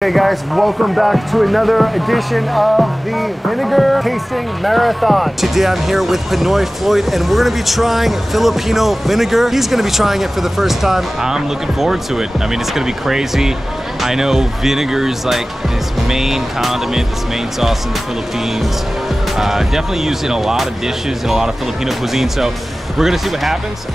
Hey guys, welcome back to another edition of the Vinegar Tasting Marathon. Today I'm here with Pinoy Floyd and we're gonna be trying Filipino vinegar. He's gonna be trying it for the first time. I'm looking forward to it. I mean, it's gonna be crazy. I know vinegar is like this main condiment, this main sauce in the Philippines. Uh, definitely used in a lot of dishes in a lot of Filipino cuisine. So we're gonna see what happens.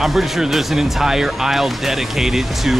I'm pretty sure there's an entire aisle dedicated to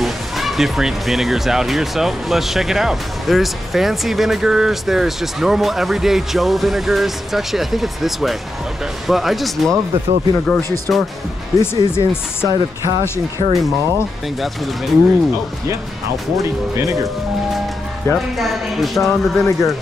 different vinegars out here. So let's check it out. There's fancy vinegars, there's just normal everyday Joe vinegars. It's actually, I think it's this way. Okay. But I just love the Filipino grocery store. This is inside of Cash and Carry Mall. I think that's where the vinegar Ooh. is. Oh, yeah, aisle 40, vinegar. Yep, we found the vinegar.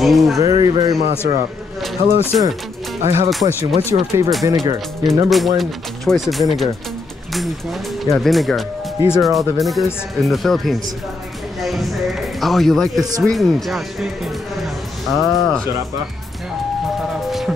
Ooh, very, very Masarap. Hello, sir. I have a question. What's your favorite vinegar? Your number one choice of vinegar? Vinegar? Yeah, vinegar. These are all the vinegars in the Philippines. Oh, you like the sweetened? Yeah, sweetened. Ah, Sarapa.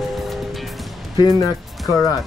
pinakurat.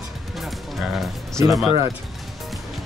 Uh, salamat. Pinakurat.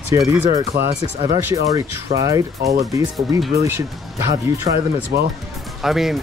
So yeah, these are classics. I've actually already tried all of these, but we really should have you try them as well. I mean,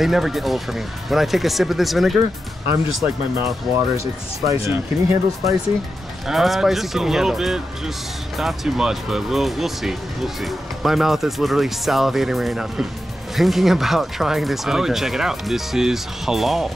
they never get old for me. When I take a sip of this vinegar, I'm just like my mouth waters. It's spicy. Yeah. Can you handle spicy? How Uh, spicy can you handle? just a little bit, just not too much, but we'll we'll see. We'll see. My mouth is literally salivating right now, think- thinking about trying this Oh, vinegar. and check it out. This is halal.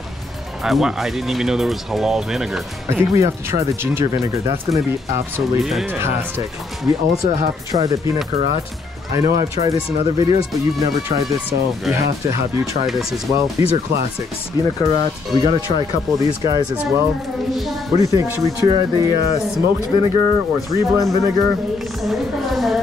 I, I didn't even know there was halal vinegar. I think we have to try the ginger vinegar. That's going to be absolutely Yeah. fantastic. We also have to try the pinakurat. I know I've tried this in other videos, but you've never tried this, so we have to have you try this as well. These are classics. Pinakurat. We got to try a couple of these guys as well. What do you think? Should we try the uh, smoked vinegar or three blend vinegar?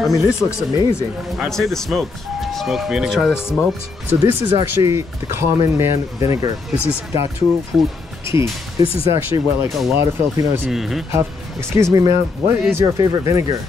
I mean, this looks amazing. I'd say the smoked. Smoked vinegar. Let's try the smoked. So this is actually the common man vinegar. This is Datu Put tea. This is actually what like a lot of Filipinos Mm-hmm. have. Excuse me, ma'am. What is your favorite vinegar?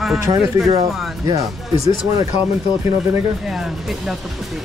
We're Ah, trying to figure out. swan. Yeah, is this one a common Filipino vinegar? Yeah, bit Datu Puti.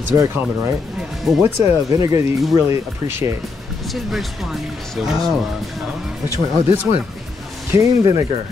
It's very common, right? Yeah. Well, what's a vinegar that you really appreciate? Silver swan. Silver Oh. swan. Which one? Oh, this one. Cane vinegar.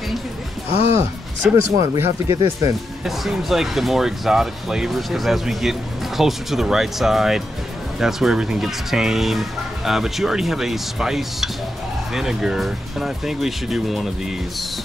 Can you see this? Ah, Silver Swan. We have to get this then. This seems like the more exotic flavors because as we get closer to the right side, that's where everything gets tame. Uh, but you already have a spiced vinegar, and I think we should do one of these.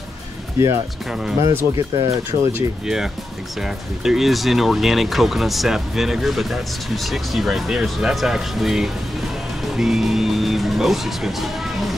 Yeah, it's kinda- might as well get the trilogy. Yeah, exactly. There is an organic coconut sap vinegar, but that's 260 right there. So that's actually the most expensive.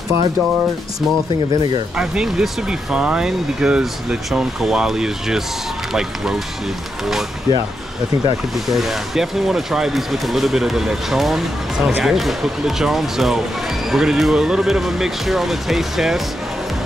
Five dollar small thing of vinegar. I think this would be fine because lechon kawali is just like roasted pork. Yeah, I think that could be good. Yeah, definitely want to try these with a little bit of the lechon, Sounds like good. actual cooked lechon. So we're gonna do a little bit of a mixture on the taste test.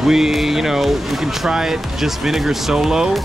We, you know, we can try it just vinegar solo,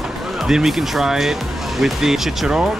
then we can try it with the chicharron,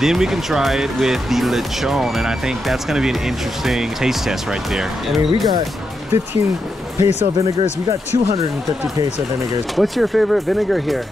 then we can try it with the lechon, and I think that's gonna be an interesting taste test right there. I mean, we got 15 peso vinegars. We got 250 peso vinegars. What's your favorite vinegar here?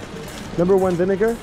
Number one vinegar?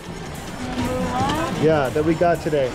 Yeah, that we got today.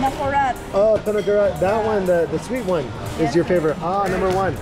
Nakurat. Oh, Pinakurat. That one, the, the sweet one, is your favorite. Ah, number one.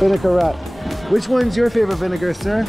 Pinakurat. Which one's your favorite vinegar, sir?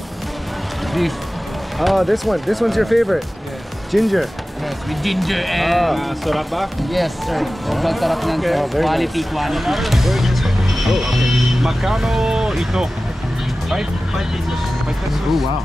This. Oh, this one. This one's your favorite. Ginger. Yes, with ginger and... Uh, sarap? Yes, sir. Sobrang sarap niyan, sir. Oh, very quality, quality. Makano ito. Five, five pesos. Five pesos. Oh, wow.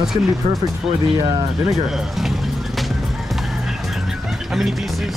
That's gonna be perfect for the uh, vinegar. How many pieces?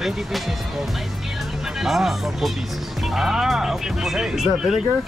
20 pieces. Ah, for four pieces. Ah, okay. Hey. Is that vinegar?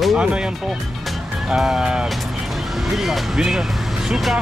Oh, Ano yan po? Ah, vinegar. Vinegar. Suka.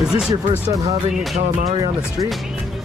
is this your first time having calamari on the street?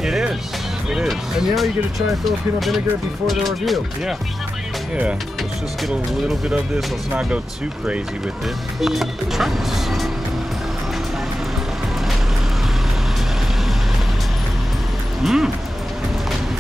It is. It is. And now you're gonna try Filipino vinegar before the review. Yeah. Yeah. Let's just get a little bit of this. Let's not go too crazy with it. Try this. Mmm.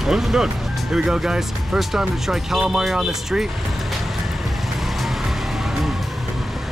Oh, this is good. Here we go, guys. First time to try calamari on the street. Mm.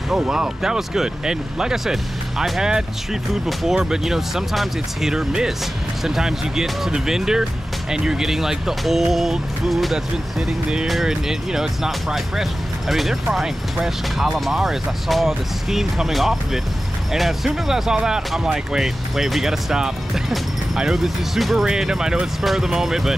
Oh, wow. That was good. And like I said, I've had street food before, but you know, sometimes it's hit or miss. Sometimes you get to the vendor and you're getting like the old food that's been sitting there and, and, you know, it's not fried fresh. I mean, they're frying fresh calamares. I saw the steam coming off of it. And as soon as I saw that, I'm like, wait, wait, we gotta stop. I know this is super random. I know it's spur of the moment, but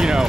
you know,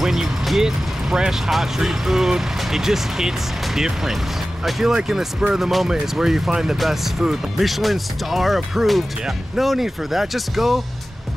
when you get fresh hot street food, it just hits different. I feel like in the spur of the moment is where you find the best food. Michelin star approved. Yeah. No need for that. Just go,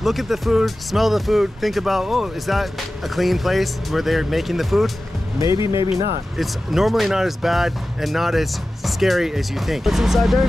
look at the food, smell the food, think about, oh, is that a clean place where they're making the food? Maybe, maybe not. It's normally not as bad and not as scary as you think. What's inside there?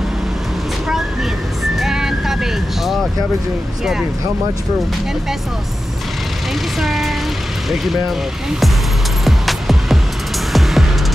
sprout beans and cabbage. Ah, cabbage and small Yeah. beans. How much for? 10 pesos. Thank you, sir. Thank you, ma'am. Thank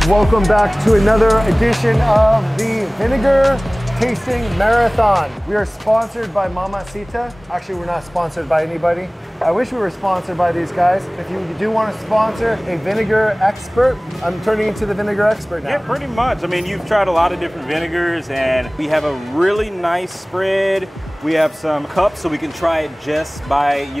you. Welcome back to another edition of the Vinegar Tasting Marathon. We are sponsored by Mama Sita. Actually, we're not sponsored by anybody. I wish we were sponsored by these guys. If you do want to sponsor a vinegar expert, I'm turning into the vinegar expert now. Yeah, pretty much. I mean, you've tried a lot of different vinegars, and we have a really nice spread. We have some cups, so we can try it just by you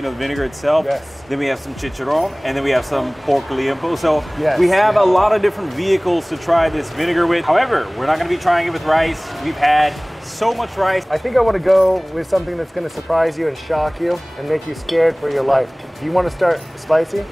know the vinegar itself. Yes. Then we have some chicharron, and then we have some pork liempo. So Yes, we have yeah. a lot of different vehicles to try this vinegar with. However, we're not going to be trying it with rice. We've had so much rice. I think I want to go with something that's going to surprise you and shock you and make you scared for your life. Do you want to start spicy?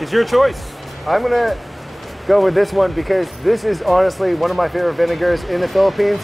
It's your choice. I'm gonna go with this one because this is honestly one of my favorite vinegars in the Philippines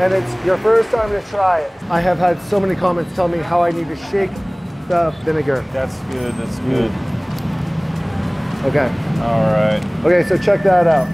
and it's your first time to try it. I have had so many comments tell me how I need to shake the vinegar. That's good. That's good. Okay, All right. okay, so check that out.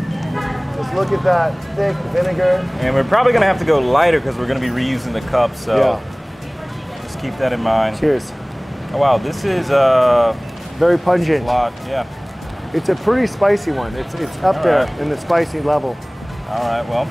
Just look at that thick vinegar. And we're probably going to have to go lighter because we're going to be reusing the cup. So Yeah, just keep that in mind. cheers. Oh, wow, this is uh, Very pungent. a pungent. lot. Yeah. It's a pretty spicy one. It's, it's up All there right. in the spicy level. All right. Well,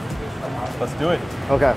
let's do it. Okay.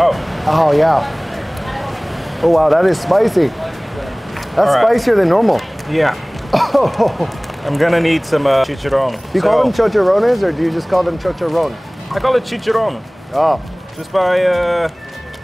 Oh, Oh yeah. Oh wow, that is spicy. That's right. spicier than normal. yeah. Oh, I'm gonna need some uh, chicharron. you call them chochorones or do you just call them chochoron? I call it chicharron, Oh, just by. Uh,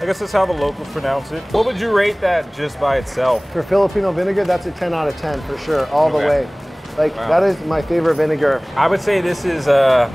I guess that's how the locals pronounce it. What would you rate that just by itself? for Filipino vinegar, that's a 10 out of 10 for sure, all the way. Like Wow. that is my favorite vinegar. I would say this is uh,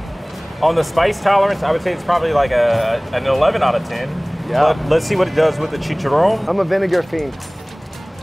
on the spice tolerance. I would say it's probably like a an 11 out of 10. Yeah. But let's see what it does with the chicharron. I'm a vinegar fiend.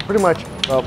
Pretty much. Well,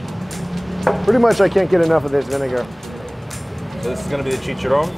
pretty much I can't get enough of this vinegar. So this is gonna be the chicharron.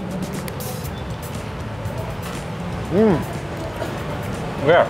Hmm. Yeah.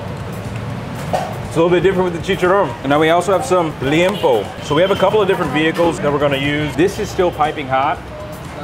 It's a little bit different with the chicharron. And now we also have some liempo. So we have a couple of different vehicles that we're gonna use. This is still piping hot.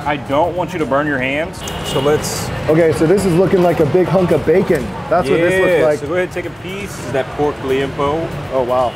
I don't want you to burn your hands. So let's, Okay, so this is looking like a big hunk of bacon. That's what this looks like. So go ahead and take a piece. This is that pork liempo. Oh wow.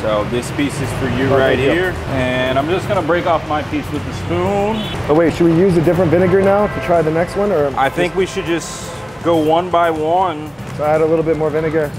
So this piece is for you Oh, right you. here. And I'm just gonna break off my piece with the spoon. Oh wait, should we use a different vinegar now to try the next one, or I think we should just go one by one. so add a little bit more vinegar?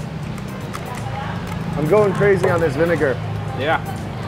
I'm going crazy on this vinegar. Yeah.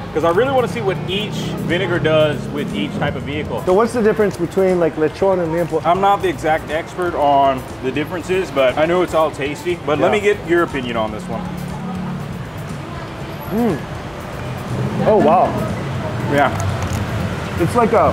Because I really want to see what each vinegar does with each type of vehicle. So what's the difference between like lechon and liempo? I'm not the exact expert on the differences, but I know it's all tasty. But let me get your opinion on this one. Mm. Oh wow. Yeah. It's like a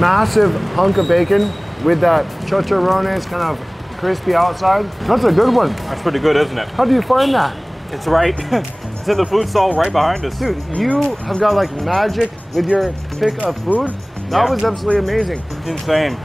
massive hunk of bacon with that chicharrones kind of crispy outside. That's a good one. That's pretty good, isn't it? How do you find that? It's right. it's in the food stall right behind us. Dude, you have got like magic with your pick of food. That Yeah. was absolutely amazing. Insane.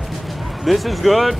This is good.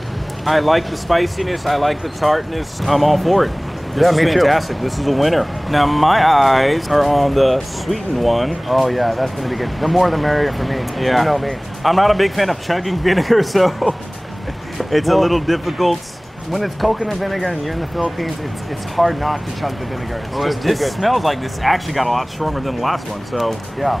I like the spiciness. I like the tartness. I'm all for it. This Yeah, is me too. fantastic. This is a winner. Now my eyes are on the sweetened one. Oh yeah, that's gonna be good. The more the merrier for me. Yeah. You know me. I'm not a big fan of chugging vinegar, so it's a little difficult. When it's coconut vinegar and you're in the Philippines, it's it's hard not to chug the vinegar. It's Well, just this smells like this actually got a lot stronger than the last one. So Yeah.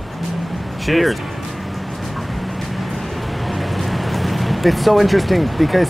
cheers. It's so interesting because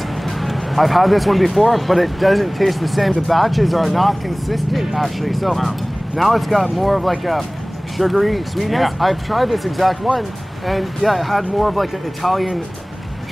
I've had this one before, but it doesn't taste the same. The batches are not consistent actually. So Wow. now it's got more of like a sugary sweetness. Yeah. I've tried this exact one and yeah, it had more of like an Italian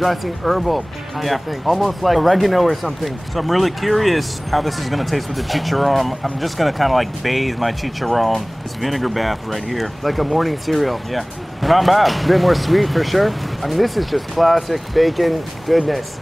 dressing herbal kind Yeah. of thing, almost like oregano or something. So I'm really curious how this is gonna taste with the chicharron. I'm just gonna kind of like bathe my chicharron, this vinegar bath right here. Like a morning cereal. Yeah, not bad. A bit more sweet for sure. I mean, this is just classic bacon goodness.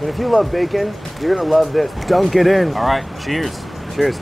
And if you love bacon, you're gonna love this. Dunk it in. All right, cheers. Cheers.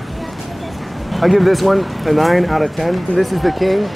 I give this one a 9 out of 10. This is the king,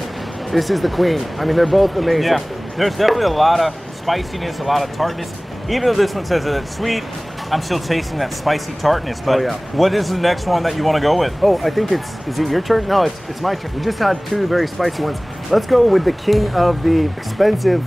this is the queen. I mean, they're both amazing. Yeah, there's definitely a lot of spiciness, a lot of tartness. Even though this one says that it's sweet, I'm still tasting that spicy tartness. But Oh, yeah. what is the next one that you want to go with? Oh, I think it's, is it your turn? No, it's, it's my turn. We just had two very spicy ones. Let's go with the king of the expensive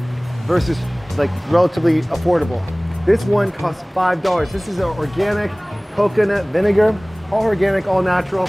versus like relatively affordable. This one costs $5. This is an organic coconut vinegar, all organic, all natural.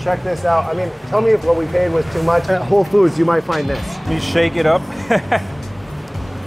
Check this out. I mean, tell me if what we paid was too much. At Whole Foods, you might find this. Let me shake it up.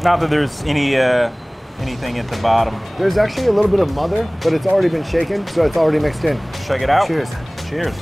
Not that there's any uh, anything at the bottom. There's actually a little bit of mother, but it's already been shaken, so it's already mixed in. Check it out. Cheers. Cheers.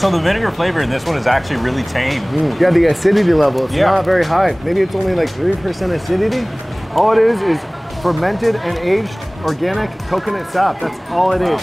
So the vinegar flavor in this one is actually really tame. Yeah, the acidity level, it's Yeah. not very high. Maybe it's only like 3% acidity. All it is is fermented and aged organic coconut sap. That's all it is.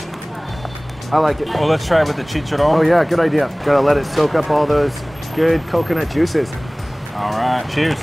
I like it. Well, let's try it with the chicharron. Oh yeah, good idea. Gotta let it soak up all those good coconut juices. All right. Cheers.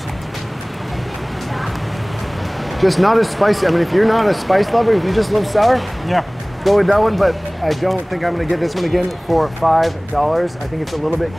Just not as spicy. I mean, if you're not a spice lover, if you just love sour, Yeah. go with that one. But I don't think I'm gonna get this one again for $5. I think it's a little bit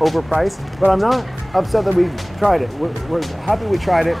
overpriced, but I'm not upset that we tried it. We're, we're happy we tried it.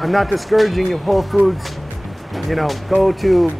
I'm not discouraging you Whole Foods, you know, go to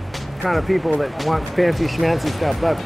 kind of people that want fancy schmancy stuff, but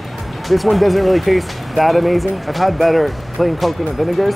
this one doesn't really taste that amazing. I've had better plain coconut vinegars.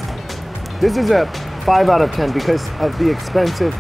This is a five out of 10 because of the expensive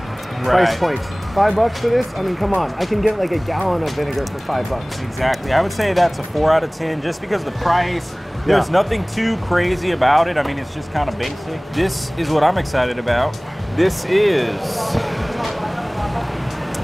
price Right. points. Five bucks for this? I mean, come on. I can get like a gallon of vinegar for five bucks. Exactly. I would say that's a four out of 10 just because the price, there's Yeah. nothing too crazy about it. I mean, it's just kind of basic. This is what I'm excited about. This is,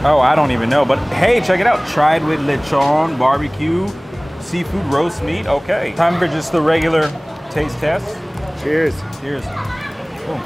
oh, I don't even know, but hey, check it out. Tried with lechon, barbecue, seafood roast meat. Okay. Time for just the regular taste test. Cheers. Cheers. Boom.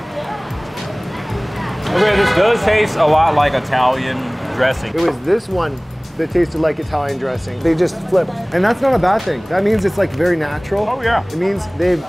Okay, this does taste a lot like Italian dressing. It was this one that tasted like Italian dressing. They just flipped. And that's not a bad thing. That means it's like very natural. Oh, yeah. It means they've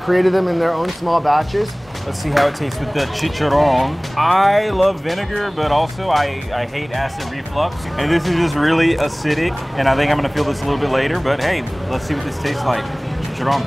created them in their own small batches. Let's see how it tastes with the chicharron. I love vinegar, but also I, I hate acid reflux. And this is just really acidic, and I think I'm gonna feel this a little bit later, but hey, let's see what this tastes like. Chicharron.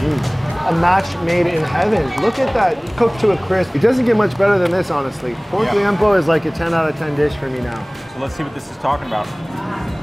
Mm. A match made in heaven. Look at that, cooked to a crisp. It doesn't get much better than this, honestly. Con Yeah. Tiempo is like a 10 out of 10 dish for me now. So let's see what this is talking about. Hmm.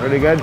Pretty good.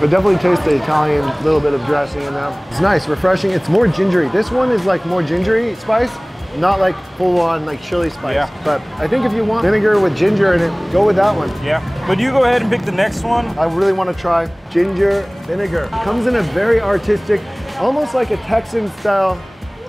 But definitely taste the Italian little bit of dressing in there. It's nice, refreshing. It's more gingery. This one is like more gingery spice, not like full on like chili spice. Yeah. But I think if you want vinegar with ginger in it, go with that one. Yeah, but you go ahead and pick the next one. I really want to try ginger vinegar. Comes in a very artistic, almost like a Texan style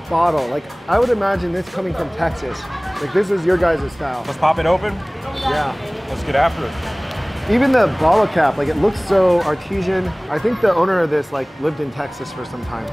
bottle. Like I would imagine this coming from Texas. Like this is your guys' style. Let's pop it open. Yeah. Let's get after it. Even the bottle cap, like it looks so artesian. I think the owner of this like lived in Texas for some time.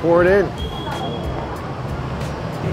Pour it in.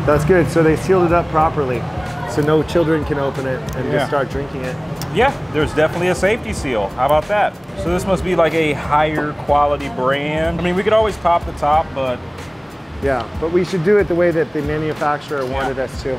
That's good. So they sealed it up properly. So no children can open it and Yeah. just start drinking it. Yeah, there's definitely a safety seal. How about that? So this must be like a higher quality brand. I mean, we could always top the top, but Yeah, but we should do it the way that the manufacturer wanted us to.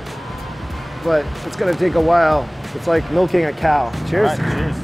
But it's gonna take a while. It's like milking a cow. Cheers. Right, cheers.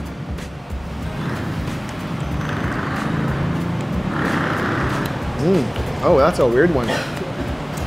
Mm. Oh, that's a weird one.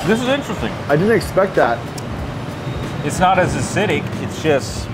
This is interesting. I didn't expect that. It's not as acidic. It's just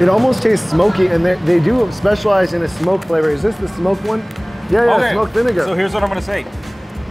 It almost tastes smoky, and they, they do specialize in a smoke flavor. Is this the smoke one? Yeah, yeah, Okay, smoked vinegar. So here's what I'm gonna say.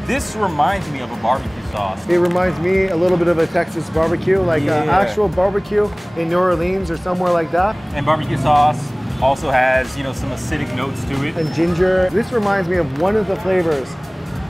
This reminds me of a barbecue sauce. It reminds me a little bit of a Texas barbecue, like uh, Yeah. actual barbecue in New Orleans or somewhere like that. And barbecue sauce also has, you know, some acidic notes to it. And ginger. This reminds me of one of the flavors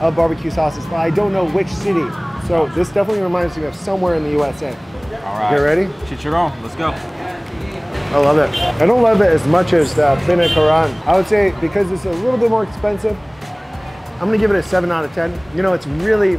of barbecue sauces, but I don't know which city. So this definitely reminds me of somewhere in the USA. All right. Get ready? Chicharron, let's go. I love it. I don't love it as much as uh, the Pinakurat. I would say because it's a little bit more expensive, I'm gonna give it a seven out of 10. You know, it's really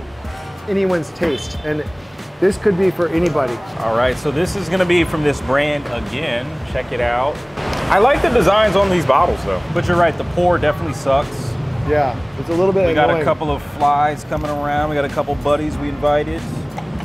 anyone's taste. And this could be for anybody. All right, so this is gonna be from this brand again. Check it out. I like the designs on these bottles though. But you're right, the pour definitely sucks. Yeah, it's a little bit We got a couple of flies coming around. We got a couple buddies we invited.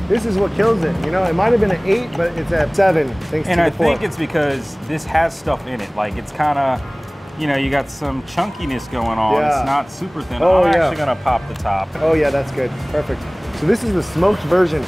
This is what kills it. You know, it might have been an eight, but it's at seven thanks And I think it's because this has stuff in it. Like it's kind of, you know, you got some chunkiness going on. Yeah. It's not super thin. Oh, I'm yeah. actually gonna pop the top. Oh yeah, that's good. Perfect. So this is the smoked version.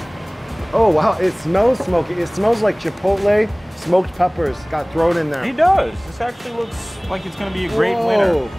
Oh wow, it smells smoky. It smells like chipotle smoked peppers got thrown in there. He does. This actually looks like it's gonna be a great Whoa. winner.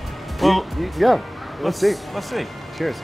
Well, You- you- yeah. Let's, see. Let's see. Cheers.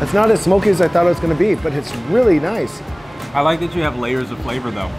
It's not as smoky as I thought it was going to be, but it's really nice. I like that you have layers of flavor though.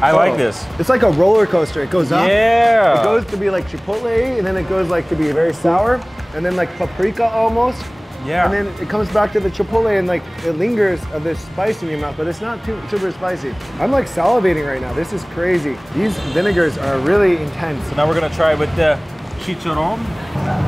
I like Oh, this. It's like a roller coaster. It goes up. Yeah. It goes to be like chipotle, and then it goes like to be very sour, and then like paprika almost. Yeah. And then it comes back to the chipotle and like it lingers of this spice in your mouth, but it's not too super spicy. I'm like salivating right now. This is crazy. These vinegars are really intense. So now we're gonna try with the chicharron.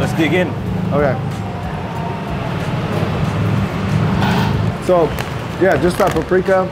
Let's dig in. Okay. So, yeah, just that paprika,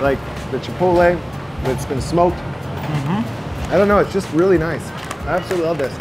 like the chipotle that's been smoked. Mm-hmm. I don't know, it's just really nice. I absolutely love this.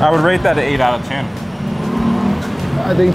I would rate that an eight out of ten. I think,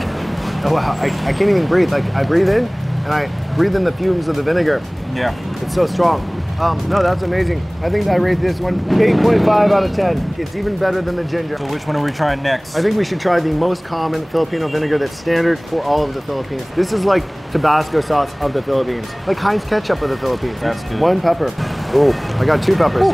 oh wow, I, I can't even breathe. Like I breathe in and I breathe in the fumes of the vinegar. Yeah. It's so strong. Um, no, that's amazing. I think I rate this one 8.5 out of 10. It's even better than the ginger. So which one are we trying next? I think we should try the most common Filipino vinegar that's standard for all of the Philippines. This is like Tabasco sauce of the Philippines, like Heinz ketchup of the Philippines. That's good. One pepper. Oh, I got two peppers.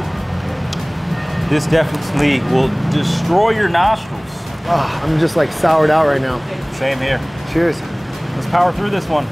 this definitely will destroy your nostrils. Ah, I'm just like soured out right now. Same here. Cheers. Let's power through this one.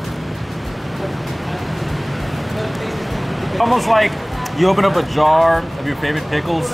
Almost like you open up a jar of your favorite pickles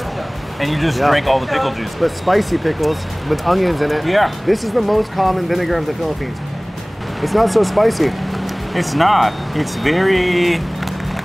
and you just Yeah. drink all the pickle juice. But spicy pickles with onions in it. Yeah. This is the most common vinegar of the Philippines. It's not so spicy. It's not. It's very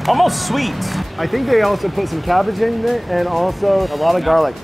almost sweet. I think they also put some cabbage in it and also a lot of garlic.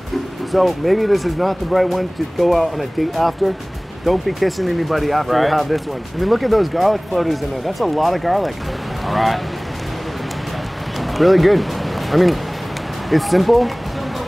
So maybe this is not the right one to go out on a date after. Don't be kissing anybody after Right. you have this one. I mean, look at those garlic floaters in there. That's a lot of garlic. All right. Really good. I mean, it's simple.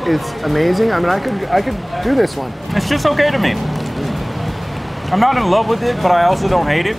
It's amazing. I mean, I could I could do this one. It's just okay to me. I'm not in love with it, but I also don't hate it.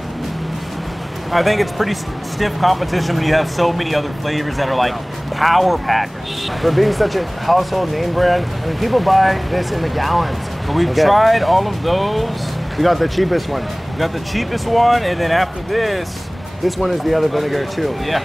I think it's pretty stiff competition when you have so many other flavors that are like power packers. For being such a household name brand, I mean, people buy this in the gallons. But we've Okay. tried all of those. We got the cheapest one. We got the cheapest one, and then after this, This one is the other vinegar too. yeah,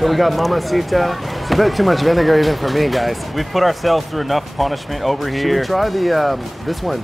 So we got Mamasita. It's a bit too much vinegar even for me, guys. we've put ourselves through enough punishment over here. Should we try the um, this one?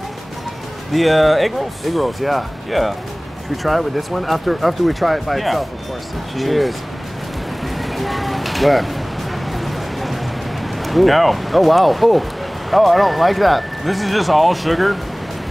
the uh, egg rolls? Egg rolls, yeah. Yeah. Should we try it with this one after after we try it by Yeah. itself, of course. Cheers. Cheers. Where? Ooh. No. Oh wow. Oh. Oh, I don't like that. This is just all sugar.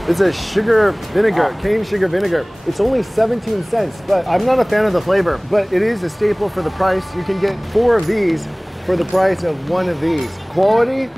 It's a sugar vinegar, ah. cane sugar vinegar. It's only 17 cents, but I'm not a fan of the flavor. But it is a staple for the price. You can get four of these for the price of one of these. Quality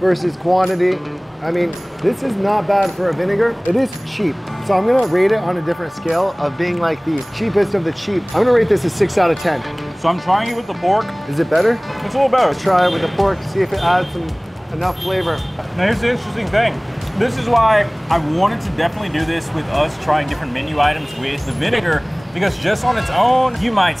versus quantity. I mean, this is not bad for a vinegar. It is cheap. So I'm gonna rate it on a different scale of being like the cheapest of the cheap. I'm gonna rate this a six out of 10. So I'm trying it with the pork. Is it better? It's a little better. Try it with the pork, see if it adds some enough flavor. Now here's the interesting thing. This is why I wanted to definitely do this with us trying different menu items with the vinegar because just on its own, you might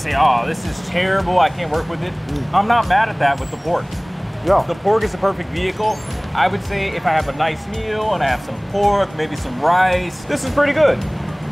say, oh, this is terrible, I can't work with it. Mm. I'm not mad at that with the pork. Yeah. The pork is the perfect vehicle. I would say if I have a nice meal and I have some pork, maybe some rice, this is pretty good.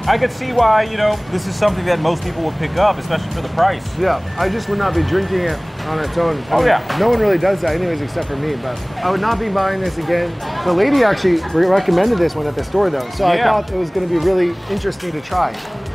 I could see why, you know, this is something that most people would pick up, especially for the price. Yeah, I just would not be drinking it on its own. I Oh, mean, yeah. No one really does that anyways except for me, but I would not be buying this again. The lady actually re- recommended this one at the store though, so I thought it was gonna be really interesting to try.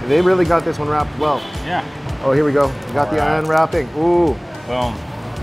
They really got this one wrapped well. Yeah. Oh, here we go. We got the Alright. unwrapping. Ooh. Well,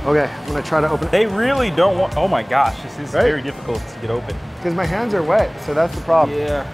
Okay, I'm gonna try to open it. they really don't want, oh my gosh, this is Right? very difficult to get open. Because my hands are wet, so that's the problem. Yeah.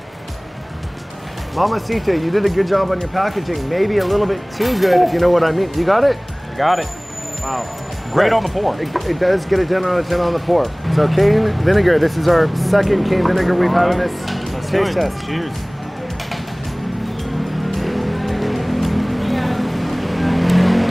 Mama Mamasita, you did a good job on your packaging. Maybe a little bit too good, if you know what I mean. You got it? I got it. Wow. Great Yeah. on the pour. It, it does get a 10 out of 10 on the pour. So cane vinegar, this is our second cane vinegar we've had in this Let's taste test. Cheers.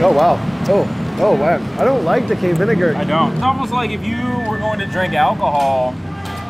Oh wow. Oh, oh wow. I don't like the cane vinegar. I don't. It's almost like if you were going to drink alcohol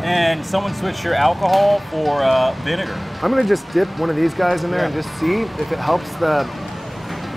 and someone switched your alcohol for uh, vinegar. I'm gonna just dip one of these guys in there and just see if it helps the,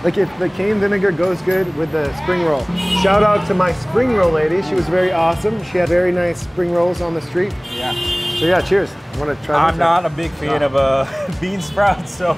like if the cane vinegar goes good with the spring roll. Shout out to my spring roll lady. She was very awesome. She had very nice spring rolls on the street. Yeah. So yeah, cheers. I wanna try I'm not a big fan of uh, bean sprouts, so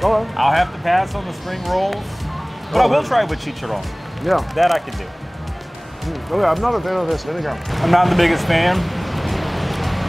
Go on. I'll have to pass on the spring rolls. But Oh, I will try with chicharron. Yeah. That I can do. Okay, I'm not a fan of this vinegar. I'm not the biggest fan.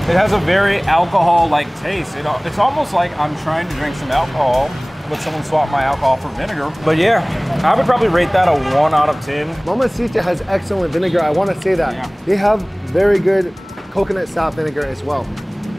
It has a very alcohol-like taste. It, it's almost like I'm trying to drink some alcohol, but someone swapped my alcohol for vinegar. But yeah, I would probably rate that a one out of 10. Mamasita has excellent vinegar. I want to say that. Yeah. They have very good coconut sap vinegar as well.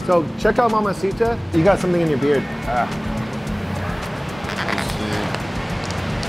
So check out Mamasita. You got something in your beard.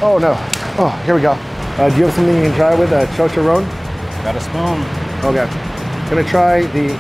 Oh no. Oh, here we go. Uh, do you have something you can try with? Uh, chocharron? Got a spoon. Okay. Gonna try the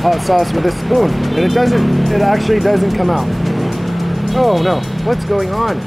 hot sauce with a spoon. And it doesn't, it actually doesn't come out. Oh no, what's going on?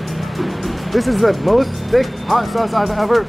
This is the most thick hot sauce I've ever,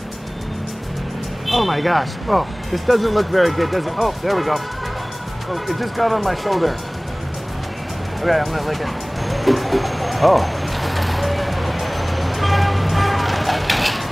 oh my gosh. Oh, this doesn't look very good, does it? Oh, there we go. Oh, it just got on my shoulder. Okay, I'm gonna lick it. Oh.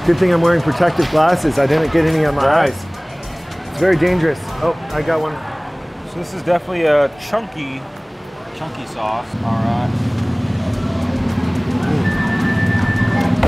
Good thing I'm wearing protective glasses. I didn't get any on my Right. eyes. It's very dangerous. Oh, I got one. So this is definitely a chunky, chunky sauce. All right.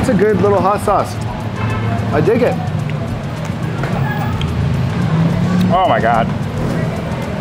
It's a good little hot sauce. I dig it. Oh my God.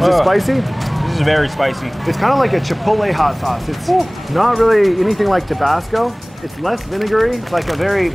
Is it spicy? This is very spicy. It's kind of like a chipotle hot sauce. It's not really anything like Tabasco. It's less vinegary. It's like a very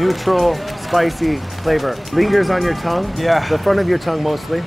neutral, spicy flavor. Lingers on your tongue. Yeah. The front of your tongue mostly.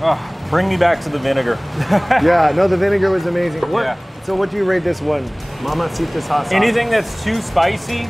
Oh, bring me back to the vinegar. yeah, no, the vinegar was amazing. What? Yeah. So what do you rate this one? Mamasita's hot sauce. Anything that's too spicy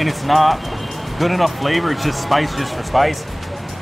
and it's not good enough flavor, it's just spice just for spice.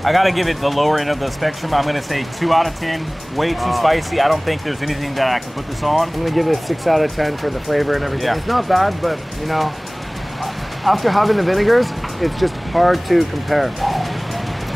I gotta give it the lower end of the spectrum. I'm gonna say two out of 10, way too spicy. I don't think there's anything that I can put this on. I'm gonna give it a six out of 10 for the flavor and everything. Yeah. It's not bad, but you know, after having the vinegars, it's just hard to compare.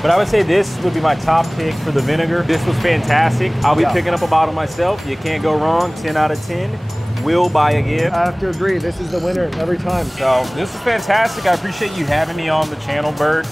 But I would say this would be my top pick for the vinegar. This was fantastic. I'll be Yeah. picking up a bottle myself. You can't go wrong. 10 out of 10. Will buy again. I have to agree, this is the winner every time. So this is fantastic. I appreciate you having me on the channel, Bert.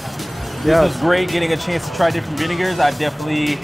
This Yes. was great getting a chance to try different vinegars. I've definitely,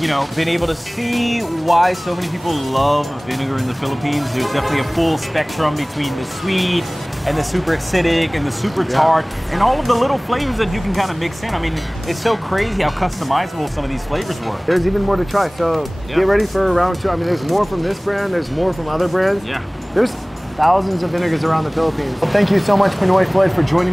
you know, been able to see why so many people love vinegar in the Philippines. There's definitely a full spectrum between the sweet and the super acidic and the super tart and all of the little flavors that you can kind of mix in. I mean, it's so crazy how customizable some of these flavors were. There's even more to try, so Yeah. get ready for round two. I mean, there's more from this brand, there's more from other brands. Yeah. There's thousands of vinegars around the Philippines. Well, thank you so much, Pinoy Floyd, for joining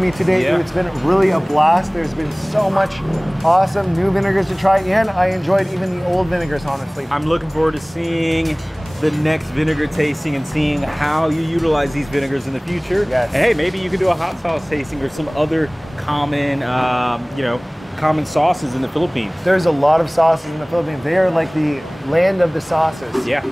me today. Yeah. It's been really a blast. There's been so much awesome new vinegars to try, and I enjoyed even the old vinegars, honestly. I'm looking forward to seeing the next vinegar tasting and seeing how you utilize these vinegars in the future. Yes. And hey, maybe you can do a hot sauce tasting or some other common, um, you know, common sauces in the Philippines. There's a lot of sauces in the Philippines. They are like the land of the sauces. Yeah.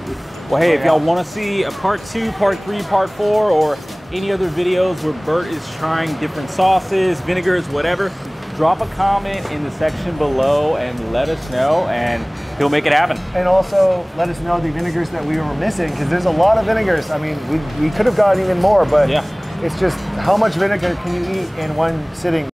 Well, hey, Oh, if y'all want to see a part two, part three, part four, or any other videos where Bert is trying different sauces, vinegars, whatever, drop a comment in the section below and let us know, and he'll make it happen. And also let us know the vinegars that we were missing because there's a lot of vinegars. I mean, we, we could have gotten even more, but Yeah. it's just how much vinegar can you eat in one sitting?